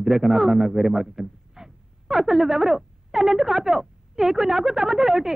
ఆపడానికి నాకు వేరే మార్గం కనిపిస్తుంది. అసలు నువ్వెవరు? నన్నెందుకు ఆపావు? నీకు నాకు సంబంధం ఏమిటి?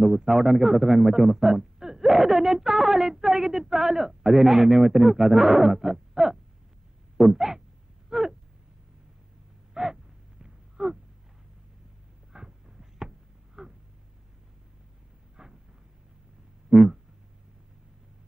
నువ్వు చావడానికి బ్రతకడానికి మధ్య సంబంధం. లేదు నేను చావాలి. జరిగింది చాలు. అదే నేను నేను కాదని.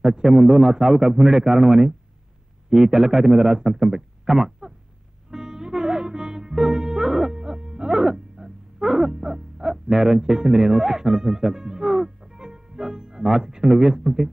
సత్యం ముందు నా చావుకు అభ్యునుడే కారణమని ఈ తెల్లకాతి మీద రాసి సంతకం పెట్టి. కమా నేరం చేసింది నేను శిక్ష అనుభవించాల్సింది నా శిక్ష నువ్వు వేసుకుంటే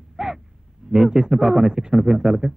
నేను చేసిన పాపాన్ని శిక్ష అనుభవించాలిగా?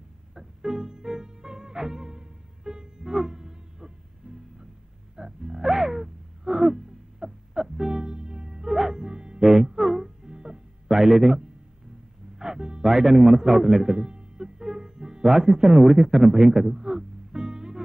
ఏ? రాయలేదే? రాయడానికి మనసు రావటం లేదు కదా? రాసిస్తానని ఉడికిస్తానని భయం కదా?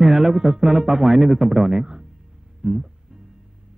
నేను ఎలాగో చస్తున్నానో పాపం ఆయన ఎందుకు చంపడం అనే?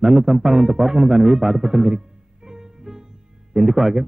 నన్ను చంపాలన్నంత కోపం దానివి బాధపడటం జరిగింది ఎందుకు ఆగా?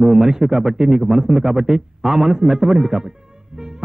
నువ్వు మనిషివి కాబట్టి నీకు మనసుంది కాబట్టి ఆ మనసు మెత్తబడింది కాబట్టి.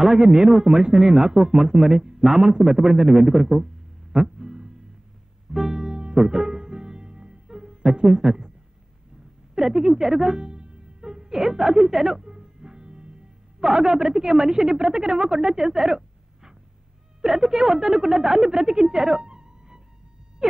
అలాగే నేను ఒక మనిషిని నాకు ఒక మనసు ఉందని నా మనసు మెత్తబడిందని నువ్వు ఎందుకు అనుకో? చూడు సత్యం సాధిస్తా. బ్రతికించారుగా? ఏం సాధించాను? బాగా బ్రతికే మనిషిని బ్రతకనివ్వకుండా చేశారు. బ్రతికే వద్దనుకున్న దాన్ని బ్రతికించారు.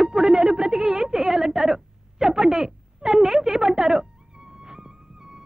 ఇప్పుడు నేను బ్రతికి ఏం చేయాలంటారు? చెప్పండి నన్నేం చేయమంటారు?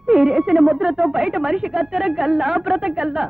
మీరేసిన ముద్రతో బయట మనిషిగా తిరగల్లా బ్రతకల్లా?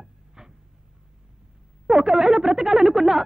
ఒకవేళ బ్రతకాలనుకున్నా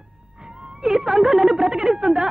ఈ సంఘం నన్ను బ్రతకనిస్తుందా?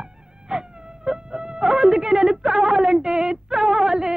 అందుకే నేను చావాలంటే చావాలి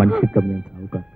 మనిషి గమ్యం సాగు కాస్త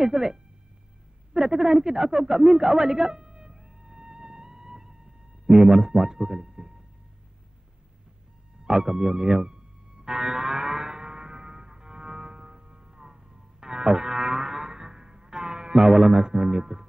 నిజమే. బ్రతకడానికి నాకు గమ్యం కావాలిగా. నీ మనసు మార్చుకోగలిగితే ఆ గమ్యం నేనే అవుతుంది అవు. నా వల్ల నాశనం నీ బ్రతుకు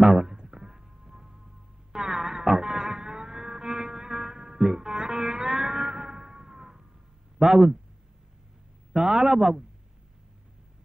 నా వల్ల బాగుంది. చాలా బాగుంది.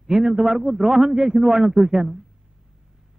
నేను ఇంతవరకు ద్రోహం చేసిన వాళ్ళని చూశాను.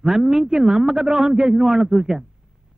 నమ్మించి నమ్మక ద్రోహం చేసిన వాళ్ళని చూశాను.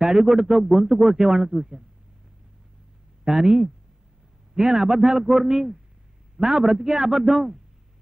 తడిగొడ్డుతో గొంతు కోసేవాళ్ళని చూశాను. కానీ నేను అబద్ధాలు కోరిని నా బ్రతికే అబద్ధం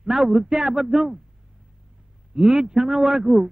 నా వృత్తే అబద్ధం ఈ క్షణం వరకు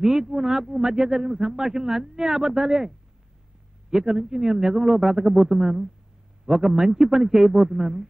మీకు నాకు మధ్య జరిగిన సంభాషణలు అన్నీ అబద్ధాలే. ఇక నుంచి నేను నిజంలో బ్రతకబోతున్నాను. ఒక మంచి పని చేయబోతున్నాను.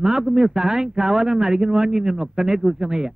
నాకు మీ సహాయం కావాలని అడిగిన వాడిని నేను ఒక్కనే చూశానయ్యా.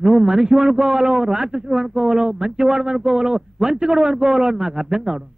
నువ్వు మనిషి అనుకోవాలో రాక్షసుడు అనుకోవాలో మంచివాడు అనుకోవాలో వంచకుడు అనుకోవాలో అని నాకు అర్థం కావడం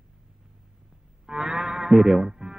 మీరేమనుకున్నారు?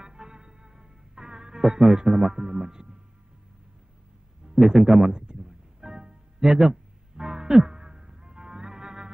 స్వప్న విషయంలో మాత్రం నేను మనిషిని. నిజంగా మనసు ఇచ్చిన వాడిని నిజం.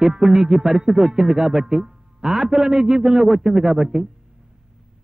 ఇప్పుడు నీకు ఈ పరిస్థితి వచ్చింది కాబట్టి ఆ పిల్ల నీ జీవితంలోకి వచ్చింది కాబట్టి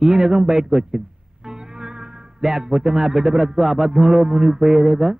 ఈ నిజం బయటకు వచ్చింది. లేకపోతే నా బిడ్డ బ్రతుకు అబద్ధంలో మునిగిపోయేదేగా?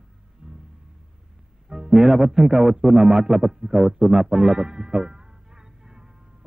నేను అబద్ధం కావచ్చు నా మాటల అబద్ధం కావచ్చు నా పనుల అబద్ధం కావచ్చు.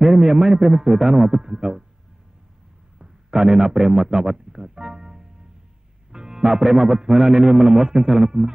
నేను మీ అమ్మాయిని ప్రేమించిన విధానం అబద్ధం కావచ్చు. కానీ నా ప్రేమ మాత్రం అబద్ధం కాదు. నా ప్రేమ అబద్ధమైనా నేను మిమ్మల్ని మోసగించాలనుకున్నా.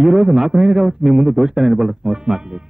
ఈ రోజు నాకు నేనుగా వచ్చి మీ ముందు దోషిగా నిలబడాల్సిన అవసరం నాకు లేదు.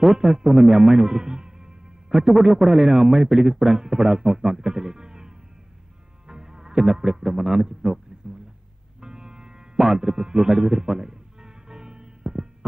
కోర్టు రాస్తూ ఉన్న మీ అమ్మాయిని వదులుకుని కట్టుబడిలో కూడా లేని ఆ అమ్మాయిని పెళ్ళి చేసుకోవడానికి సిద్ధపడాల్సిన అవసరం అంతకంటే లేదు. చిన్నప్పుడు మా నాన్న చెప్పిన ఒక్క నిజం వల్ల మా అందరి ప్రశ్నలు నడివి తిరిపాలయ్యాయి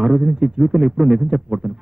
ఆ రోజు నుంచి జీవితంలో ఎప్పుడూ నిజం చెప్పకూడదు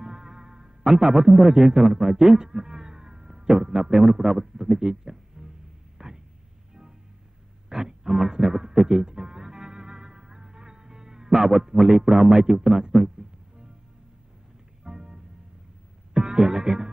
అంత అబద్ధం ద్వారా జయించాలనుకున్నా జయించుకున్నా చివరికి నా ప్రేమను కూడా అబద్ధంతో జయించాను. కానీ కానీ ఆ మనసుని అబద్ధంతో జయించలేదు నా అబద్ధం వల్ల ఇప్పుడు ఆ అమ్మాయి జీవితం నాశనం అయిపోయింది. ఎలాగైనా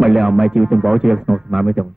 మళ్ళీ ఆ అమ్మాయి జీవితం బాగు చేయాల్సిన అవసరం నా మీద ఉంది.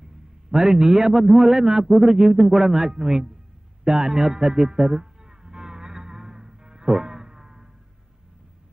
మరి నీ అబద్ధం వల్ల నా కూతురు జీవితం కూడా నాశనమైంది. దాన్ని ఎవరు సర్దిస్తారు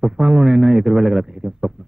తుఫాన్లోనైనా ఎదురు వెళ్ళగల ధైర్యం స్వప్నం.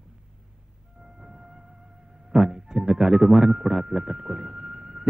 కానీ చిన్న గాలి దుమారానికి కూడా ఆ పిల్ల తట్టుకోలేదు.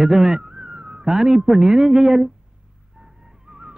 నిజమే. కానీ ఇప్పుడు నేనేం చెయ్యాలి?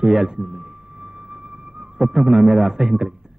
చేయాల్సింది. స్వప్నకు నా మీద అసహ్యం కలిగించాలి.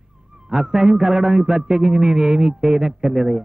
అసహ్యం కలగడానికి ప్రత్యేకించి నేను ఏమీ చేయనక్కర్లేదయ్యా.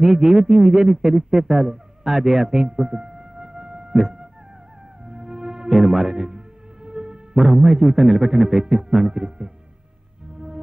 నీ జీవితం ఇదే నీకు తెలిస్తే చాలు. అదే అసహించుకుంటుంది. నేను మారానని మరో అమ్మాయి జీవితాన్ని నిలబెట్టని ప్రయత్నిస్తున్నానని తెలిస్తే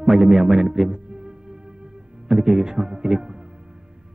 మళ్ళీ మీ అమ్మాయి నన్ను ప్రేమిస్తుంది అందుకే ఈ విషయం తెలియకూడదు.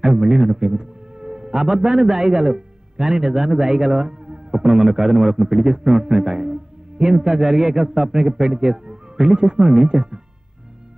అవి మళ్ళీ నన్ను ప్రేమించుకో అబద్ధాన్ని దాయగలవు. కానీ నిజాన్ని దాయగలవా? స్వప్నం నన్ను కాదని మరొకరిని పెళ్ళి చేసుకుని తాయాలి ఇంత జరిగాక స్వప్నకి పెళ్ళి చేస్తూ పెళ్ళి చేసుకున్నా నేను చేస్తాను.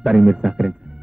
దానికి మీరు సహకరించాలి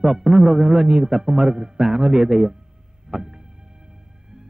స్వప్న హృదయంలో నీకు తప్ప మరొక స్థానం లేదయ్యా.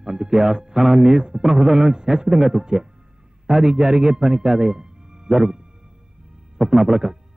అందుకే. ఆ స్థానాన్ని స్వప్న హృదయంలో శాశ్వతంగా తుడిచేయాలి అది జరిగే పని కాదయ్యా. జరుగుతుంది. స్వప్న అబల కాదు.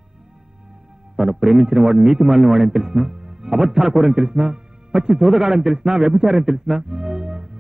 తను ప్రేమించిన వాడు నీతి మాలిన వాడని తెలిసినా అబద్ధాల కూరని తెలిసినా పచ్చి చూదగాడని తెలిసినా వ్యభిచారని తెలిసినా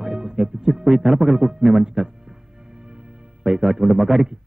వాడి కోసం పిచ్చికిపోయి తలపగలు కొట్టుకునే మనిషి కాదు. పైగా అటువంటి మగాడికి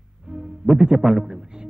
బుద్ధి చెప్పాలనుకునే మనిషి.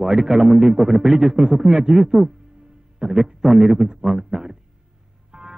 వాడి కళ్ళ ముందు ఇంకొకరిని పెళ్ళి చేసుకుని సుఖంగా జీవిస్తూ తన వ్యక్తిత్వాన్ని నిరూపించుకోవాలనుకున్న ఆడది.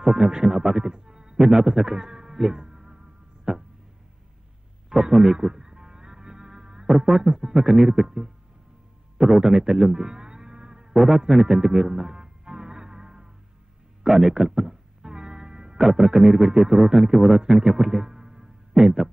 స్వప్న విషయం నా బాగా తెలుసు. మీరు నాతో సహకరించారు ప్లీజ్. స్వప్నం మీ కూతురు. పొరపాటున స్వప్న కన్నీరు పెడితే తుడవటనే తల్లి ఉంది. ఓదార్చడానికి తండ్రి మీరున్నారు. కానీ కల్పన. కల్పన కన్నీరు పెడితే తుడవటానికి ఓదార్చడానికి లేదు నేను తప్ప.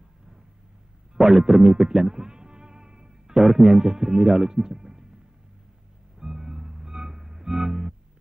వాళ్ళిద్దరు మీ పెట్టి అనుకో. ఎవరికి న్యాయం చేస్తారు మీరు ఆలోచించి చెప్పండి.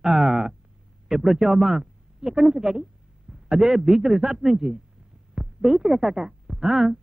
ఆ, ఎప్పుడు వచ్చావమ్మా ఎక్కడి నుంచి డాడీ? అదే బీచ్ రిసార్ట్ నుంచి. బీచ్ రిసార్టా?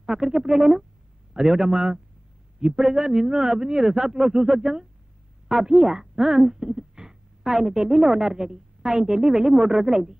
అక్కడికి ఎప్పుడు వెళ్ళాను? అదేమిటమ్మా? ఇప్పుడేగా నిన్ను అవిని రిసార్ట్లో చూసొచ్చాను. అభియా? ఆయన ఢిల్లీలో ఉన్నారు డాడీ. ఆయన ఢిల్లీ వెళ్ళి మూడు రోజులైంది.